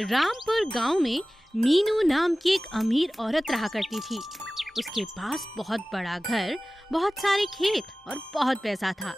रामपुर गाँव में मीनू नाम की एक अमीर औरत रहा करती थी। उसके पास बहुत बड़ा घर, बहुत सारे खेत और बहुत पैसा था।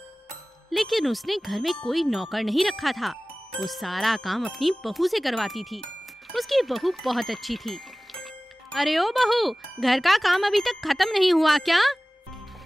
लेकिन उसने घर में कोई नौकर नहीं रखा था। वो सारा काम अपनी बहू से करवाती थी। उसकी बहू बहुत अच्छी थी। अरे ओ बहू, घर का काम अभी तक खत्म नहीं हुआ क्या?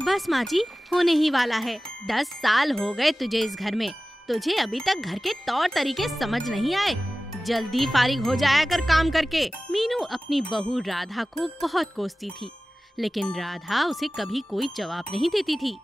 बस माँ जी, होने ही वाला है। दस साल हो गए तुझे इस घर में। तुझे अभी तक घर के तौर तरीके समझ नहीं आए। जल्दी फारिग हो जाया कर काम करके। मीनू अपनी बहू राधा को बहुत कोसती थी, लेकिन राधा उसे कभी कोई जवाब नहीं देती थी।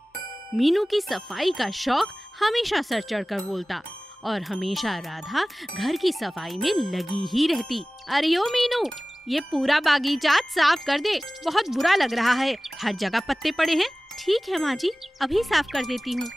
मीनू की सफ़ाई का शौक हमेशा सर चढ़कर बोलता, और हमेशा राधा घर की सफ़ाई में लगी ही रहती। अरे ओ मीनू, ये पूरा बागीचा साफ़ कर दे, बहुत बुरा लग रहा है। हर जगह पत्ते पड़े हैं। ठीक है माँ जी, अभी साफ़ कर देती हूँ।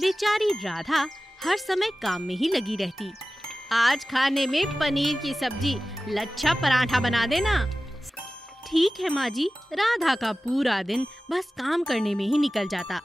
बेचारी राधा हर समय काम में ही लगी रहती। आज खाने में पनीर की सब्ज़ी, लच्छा पराठा बना देना। ठीक है माँ जी राधा का पूरा दिन बस काम करने में ही निकल जाता।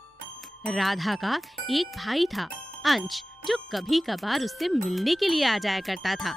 राधा का एक भाई था, अंश, जो कभी कभार उससे मिलने के लिए आ जाया करता था।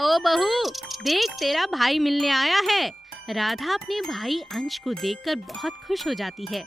ओ बहू, देख तेरा भाई मिलने आया है। राधा अपने भाई अंश को देखकर बहुत खुश हो जाती है।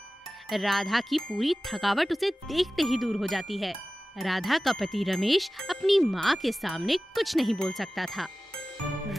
राधा की पूरी थकावट उसे देखते ही दूर हो जाती है। राधा का पति रमेश अपनी माँ के सामने कुछ नहीं बोल सकता था।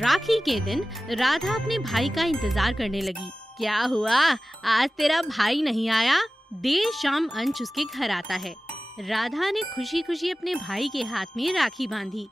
राखी के दिन राधा अपने भाई का इंतज़ार करने लगी। क्या हुआ? आज तेरा भाई नहीं आया? देर शाम अंश उसके घर आता है। राधा ने खुशी खुशी अपने भाई के हाथ में राखी बांधी।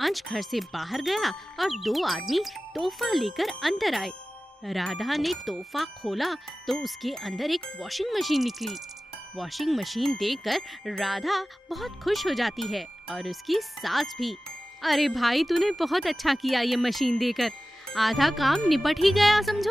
अंश घर से बाहर गया और दो आदमी तोहफा लेकर अंदर आए। राधा ने तोहफा खोला तो उसके अंदर एक वॉशिंग मशीन निकली। वॉशिंग मशीन देखकर राधा बहुत खुश हो जाती है और उसकी सास भी। अरे भाई, तूने बहुत अच्छा किया ये मशीन देकर। आधा काम निपट ही गया समझो।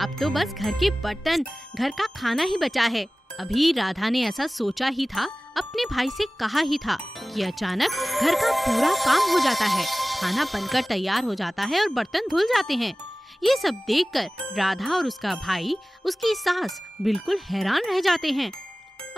अब तो बस घर के बर्तन, घर का खाना ही बचा है। अभी राधा ने ऐसा सोचा ही था, अपने भाई से कहा ही था कि अचानक घर का पूरा काम हो जाता है। खाना बनकर तैयार हो जाता है और बर्तन धुल जाते हैं। ये सब देखकर राधा और उसका भाई, उसकी सास बिल्कुल हैरान रह जाते हैं।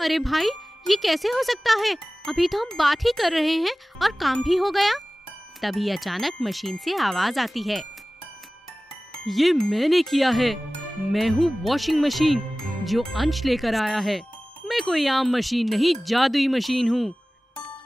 अरे भाई, ये कैसे हो सकता है? अभी तो हम बात ही कर रहे हैं और काम भी हो गया। तभी अचानक मशीन से आवाज़ आती है। ये मैंने किया है। मैं हूँ वॉशिंग मशीन, जो अंश लेकर आया है। मैं कोई आम मशीन नहीं, जादुई मशीन हूँ।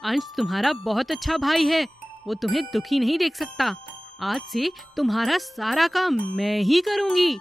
अंश तुम्हारा बहुत अच्छा भाई है। वो तुम्हें दुखी नहीं देख सकता। आज से तुम्हारा सारा काम मैं ही करूँगी।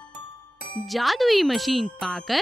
जादुई मशीन पाकर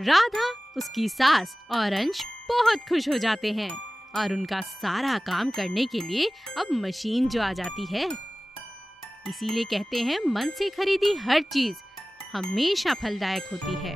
राधा उसकी सास और अंश बहुत खुश हो जाते हैं और उनका सारा काम करने के लिए अब मशीन जो आ जाती है। इसीलिए कहते हैं मन से खरीदी हर चीज़ हमेशा फलदायक होती है।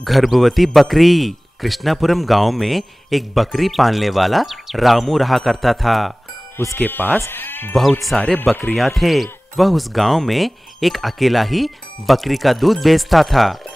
गर्भवती बकरी, कृष्णापुरम गाँव में एक बकरी पालने वाला रामू रहा करता था। उसके पास बहुत सारे बकरियाँ थे। वह उस गाँव में एक अकेला ही बकरी का दूध बेचता था।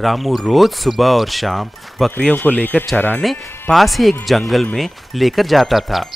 रामू रोज सुबह और शाम बकरियों को लेकर चराने पास ही एक जंगल में लेकर जाता था।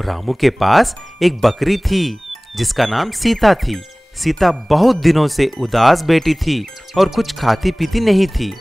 रामू के पास एक बकरी थी, जिसका नाम सीता थी। सीता बहुत दिनों से उदास बेटी थी और कुछ खाती पीती नहीं थी।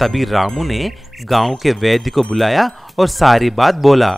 तभी रामू ने गाँव के वैद्य को बुलाया और सारी बात बोला,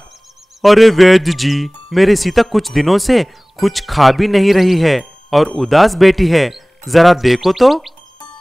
अरे वैद्य जी, मेरी सीता कुछ दिनों से कुछ खा भी नहीं रही है और उदास बेटी है। जरा देखो तो।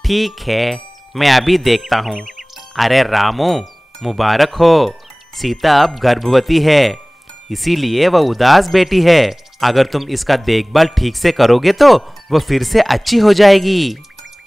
ठीक है। मैं अभी देखता हूँ। अरे रामू, मुबारक हो। सीता अब गर्भवती है। इसीलिए वह उदास बेटी है। अगर तुम इसका देखभाल ठीक से करोगे तो वह फिर से अच्छी हो जाएगी।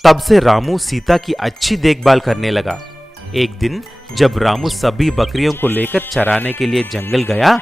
तब से रामू सीता की अच्छी देखभाल करने लगा। एक दिन जब रामू सभी बकरियों को लेकर चराने के लिए जंगल गया,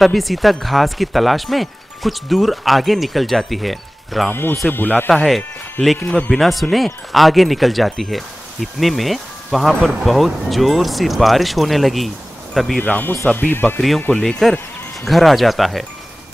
तभी सीता घास की तलाश में कुछ दूर आगे निकल जाती है। रामू उसे बुलाता है, लेकिन वह बिना सुने आगे निकल जाती है। इतने में वहाँ पर बहुत ज़ोर से बारिश होने लगी। तभी रामू सभी बकरियों को लेकर घर आ जाता है।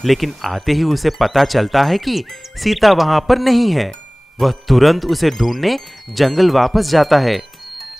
लेकिन आते ही उसे पता चलता है कि सीता वहाँ पर नहीं है। वह तुरंत उसे ढूँढने जंगल वापस जाता है।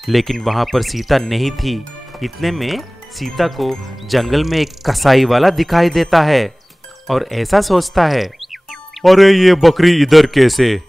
लेकिन वहाँ पर सीता नहीं थी। इतने में सीता को जंगल में एक कसाई वाला दिखाई देता है और ऐसा सोचता है, अरे, ये बकरी इधर कैसे?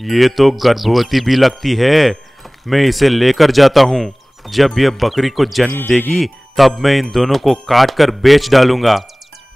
ये तो गर्भवती भी लगती है। मैं इसे लेकर जाता हूँ। जब यह बकरी को जन्म देगी तब मैं इन दोनों को काट कर बेच डालूँगा।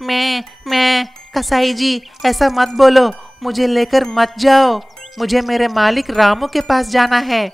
मैं मैं कसाई जी ऐसा मत बोलो। मुझे लेकर मत जाओ। मुझे मेरे मालिक रामू के पास जाना है।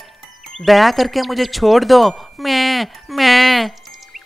दया करके मुझे छोड़ दो। मैं मैं।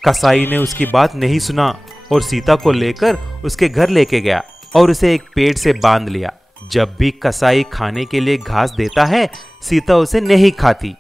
कसाई ने उसकी बात नहीं सुना और सीता को लेकर उसके घर लेके गया और उसे एक पेड़ से बाँध लिया। जब भी कसाई खाने के लिए घास देता है सीता उसे नहीं खाती।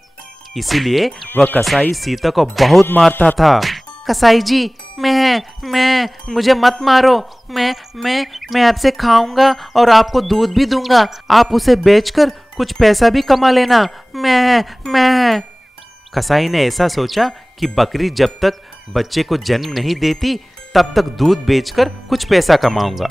इसीलिए वह कसाई सीता को बहुत मारता था। कसाई जी मैं मैं मुझे मत मारो। मैं मैं मैं आपसे खाऊँगा और आपको दूध भी दूँगा। आप उसे बेचकर कुछ पैसा भी कमा लेना। मैं मैं। कसाई ने ऐसा सोचा कि बकरी जब तक बच्चे को जन्म नहीं देती तब तक दूध बेचकर कुछ पैसा कमाऊँगा।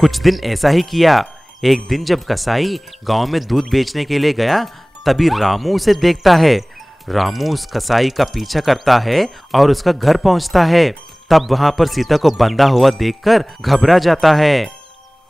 कुछ दिन ऐसा ही किया। एक दिन जब कसाई गाँव में दूध बेचने के लिए गया तभी रामू उसे देखता है। रामू उस कसाई का पीछा करता है और उसका घर पहुँचता है। तब वहाँ पर सीता को बंधा हुआ देखकर घबरा जाता है।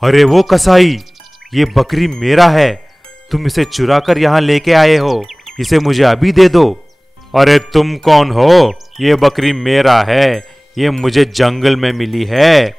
अरे वो कसाई, ये बकरी मेरा है। तुम इसे चुरा कर यहाँ लेके आए हो। इसे मुझे अभी दे दो। अरे तुम कौन हो? ये बकरी मेरा है। ये मुझे जंगल में मिली है।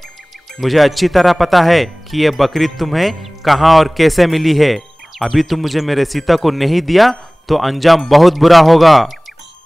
मुझे अच्छी तरह पता है कि ये बकरी तुम्हें कहाँ और कैसे मिली है। अभी तुम मुझे मेरे सीता को नहीं दिया तो अंजाम बहुत बुरा होगा।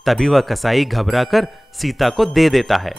तभी वह कसाई घबरा कर सीता को दे देता है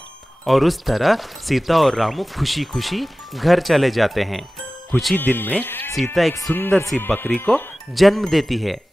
और उस तरह सीता और रामू खुशी खुशी घर चले जाते हैं। कुछ ही दिन में सीता एक सुंदर सी बकरी को जन्म देती है।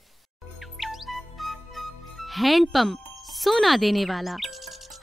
हैंडपंप, सोना देने वाला।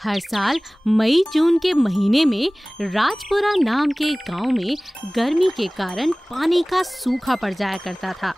हर साल मई जून के महीने में राजपुरा नाम के गाँव में गर्मी के कारण पानी का सूखा पड़ जाया करता था।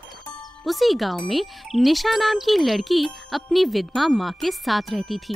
उसी गाँव में निशा नाम की लड़की अपनी विधवा माँ के साथ रहती थी।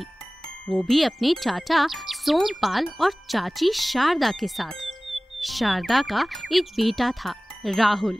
वो भी अपने चाचा सोमपाल और चाची शारदा के साथ। शारदा का एक बेटा था, राहुल।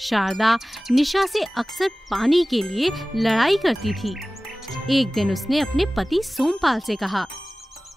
शारदा निशा से अक्सर पानी के लिए लड़ाई करती थी। एक दिन उसने अपने पति सोमपाल से कहा,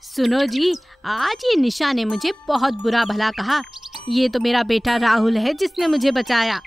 सुनो जी, आज ये निशा ने मुझे बहुत बुरा भला कहा। ये तो मेरा बेटा राहुल है जिसने मुझे बचाया।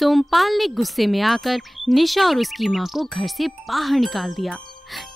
सोमपाल ने गुस्से में आकर निशा और उसकी माँ को घर से बाहर निकाल दिया।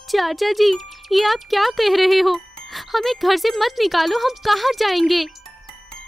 चाचा जी ये आप क्या कह रहे हो? हमें घर से मत निकालो हम कहाँ जाएँगे?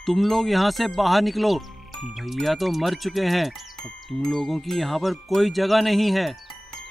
तुम लोग यहाँ से बाहर निकलो। भैया तो मर चुके हैं। अब तुम लोगों की यहाँ पर कोई जगह नहीं है।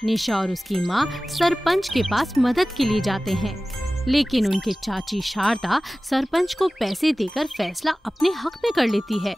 निशा और उसकी माँ सरपंच के पास मदद के लिए जाते हैं। लेकिन उनके चाची शारदा सरपंच को पैसे देकर फैसला अपने हक में कर लेती है।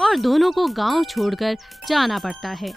और दोनों को गाँव छोड़कर जाना पड़ता है।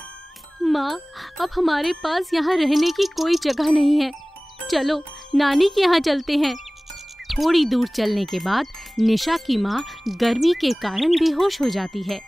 माँ, अब हमारे पास यहाँ रहने की कोई जगह नहीं है। चलो, नानी के यहाँ चलते हैं। थोड़ी दूर चलने के बाद निशा की माँ गर्मी के कारण बेहोश हो जाती है।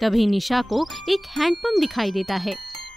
तभी निशा को एक हैंडपंप दिखाई देता है।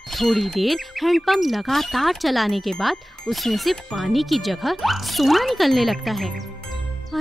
थोड़ी देर हैंडपंप लगातार चलाने के बाद उसमें से पानी की जगह सोना निकलने लगता है।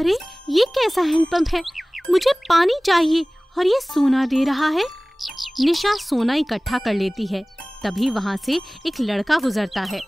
अरे, ये कैसा हैंडपंप है? मुझे पानी चाहिए। और ये सोना दे रहा है। निशा सोना इकट्ठा कर लेती है। तभी वहाँ से एक लड़का गुजरता है।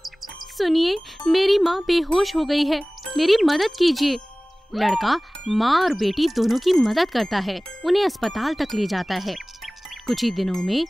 सुनिए, मेरी माँ बेहोश हो गई है। मेरी मदद कीजिए। लड़का माँ और बेटी दोनों की मदद करता है। उन्हें अस्पताल तक ले जाता है। कुछ ही दिनों में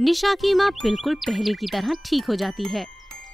निशा की माँ बिल्कुल पहले की तरह ठीक हो जाती है।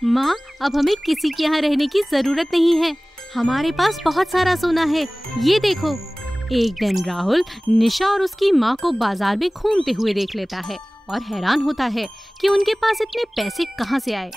माँ, अब हमें किसी के यहाँ रहने की ज़रूरत नहीं है। हमारे पास बहुत सारा सोना है। ये देखो। एक दिन राहुल निशा और उसकी माँ को बाज़ार में घूमते हुए देख लेता है और हैरान होता है कि उनके पास इतने पैसे कहाँ से आए।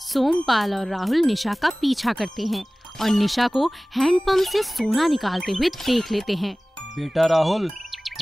सोमपाल और राहुल निशा का पीछा करते हैं और निशा को हैंडपम्प से सोना निकालते हुए देख लेते हैं। बेटा राहुल,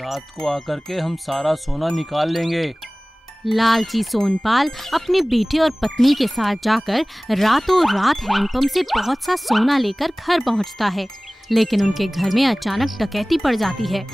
रात को आकर के हम सारा सोना निकाल लेंगे। लालची सोनपाल अपने बेटे और पत्नी के साथ जाकर रातों रात हैंडपंप से बहुत सा सोना लेकर घर पहुँचता है। लेकिन उनके घर में अचानक डकैती पड़ जाती है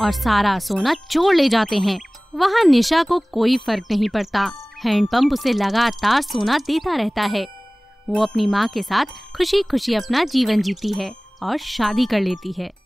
और सारा सोना चोर ले जाते हैं। वहाँ निशा को कोई फ़र्क नहीं पड़ता। हैंडपंप उसे लगातार सोना देता रहता है। वो अपनी माँ के साथ खुशी खुशी अपना जीवन जीती है और शादी कर लेती है।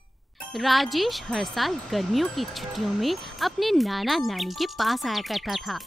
राजेश हर साल गर्मियों की छुट्टियों में अपने नाना नानी के पास आया करता था।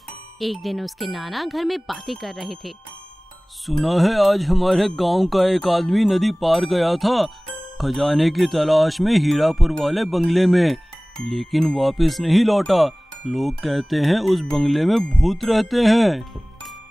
एक दिन उसके नाना घर में बातें कर रहे थे। सुना है आज हमारे गाँव का एक आदमी नदी पार गया था। खजाने की तलाश में हीरापुर वाले बंगले में लेकिन वापस नहीं लौटा। लोग कहते हैं उस बंगले में भूत रहते हैं।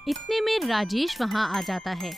इतने में राजेश वहाँ आ जाता है।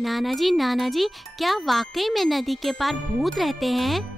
नाना जी नाना जी क्या वाकई में नदी के पार भूत रहते हैं?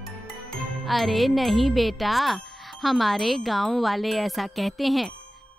अरे नहीं बेटा, हमारे गाँव वाले ऐसा कहते हैं,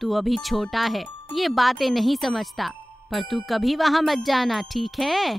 तू अभी छोटा है, ये बातें नहीं समझता, पर तू कभी वहाँ मत जाना, ठीक है?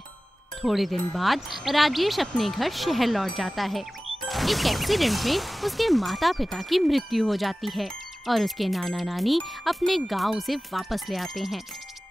थोड़े दिन बाद राजेश अपने घर शहर लौट जाता है। एक एक्सीडेंट में उसके माता पिता की मृत्यु हो जाती है और उसके नाना नानी अपने गाँव से वापस ले आते हैं।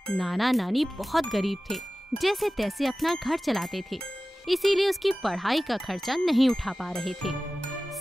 नाना नानी बहुत गरीब थे जैसे तैसे अपना घर चलाते थे, इसीलिए उसकी पढ़ाई का खर्चा नहीं उठा पा रहे थे।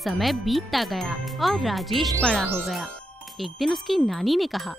समय बीतता गया और राजेश बड़ा हो गया। एक दिन उसकी नानी ने कहा,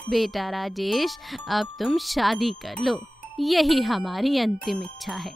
बेटा राजेश, अब तुम शादी कर लो। यही हमारी अंतिम इच्छा है।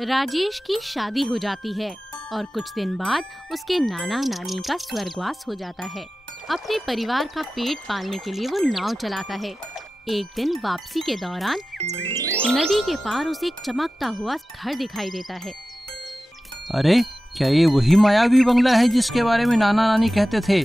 राजेश की शादी हो जाती है और कुछ दिन बाद उसके नाना नानी का स्वर्गवास हो जाता है। अपने परिवार का पेट पालने के लिए वो नाव चलाता है। एक दिन वापसी के दौरान नदी के पार उसे एक चमकता हुआ घर दिखाई देता है। अरे क्या ये वही मायावी बंगला है जिसके बारे में नाना नानी कहते थे?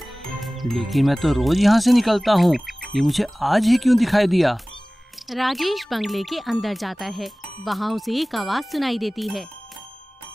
लेकिन मैं तो रोज यहाँ से निकलता हूँ। ये मुझे आज ही क्यों दिखाई दिया? राजेश बंगले के अंदर जाता है। वहाँ उसे एक आवाज़ सुनाई देती है।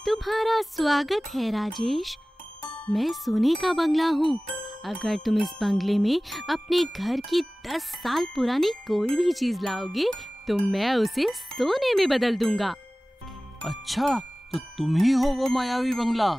तुम्हारा स्वागत है राजेश। मैं सोने का बंगला हूँ। अगर तुम इस बंगले में अपने घर की दस साल पुरानी कोई भी चीज़ लाओगे तो मैं उसे सोने में बदल दूँगा। अच्छा तो तुम ही हो वो मायावी बंगला।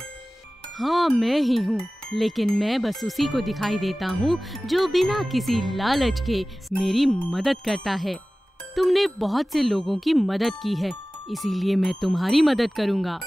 हाँ मैं ही हूँ, लेकिन मैं बस उसी को दिखाई देता हूँ, जो बिना किसी लालच के मेरी मदद करता है। तुमने बहुत से लोगों की मदद की है, इसीलिए मैं तुम्हारी मदद करूँगा।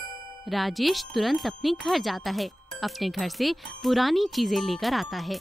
राजेश तुरंत अपने घर जाता है, अपने घर से पुरानी चीज़ें लेकर आता है।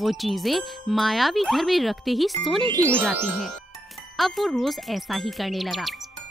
वो चीज़ें मायावी घर में रखते ही सोने की हो जाती हैं। अब वो रोज ऐसा ही करने लगा।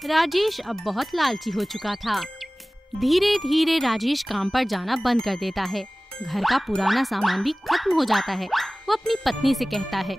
राजेश अब बहुत लालची हो चुका था। धीरे धीरे राजेश काम पर जाना बंद कर देता है। घर का पुराना सामान भी खत्म हो जाता है। वो अपनी पत्नी से कहता है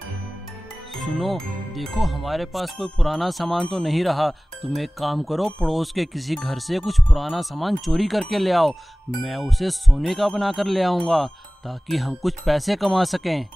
सुनो देखो हमारे पास कोई पुराना सामान तो नहीं रहा। तुम एक काम करो पड़ोस के किसी घर से कुछ पुराना सामान चोरी करके ले आओ। मैं उसे सोने का बना कर ले आऊँगा ताकि हम कुछ पैसे कमा सकें।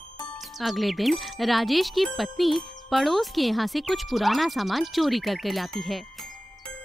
अगले दिन राजेश की पत्नी पड़ोस के यहाँ से कुछ पुराना सामान चोरी करके लाती है।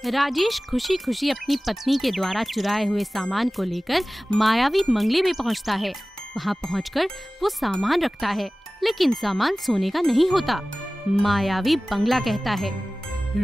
राजेश खुशी खुशी अपनी पत्नी के द्वारा चुराए हुए सामान को लेकर मायावी मंगले में पहुँचता है। वहाँ पहुँचकर वो सामान रखता है, लेकिन सामान सोने का नहीं होता। मायावी बंगला कहता है,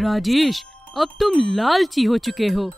राजेश, अब तुम लालची हो चुके हो।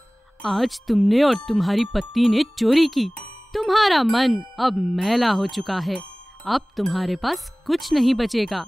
आज तुमने और तुम्हारी पत्नी ने चोरी की। तुम्हारा मन अब मैला हो चुका है। अब तुम्हारे पास कुछ नहीं बचेगा।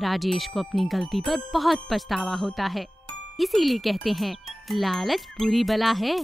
राजेश को अपनी गलती पर बहुत पछतावा होता है। इसीलिए कहते हैं लालच बुरी बला है।